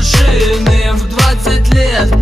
вершины В двадцать лет.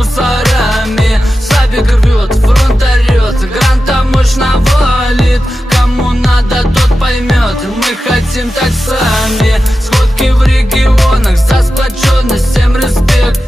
мусорами Сабик рвет, фронт орет, гранта мощно валит Кому надо, тот поймет, мы хотим так сами. Сходки в регионах, за сплоченность, всем респект.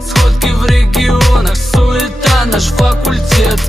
Сходки в регионах, суета, наш факультет.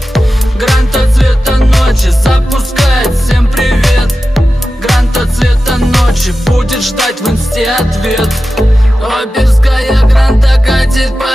Гранта цвета ночи запускает всем привет. Гранта цвета ночи будет ждать в инсте ответ. Обельская гранта катит по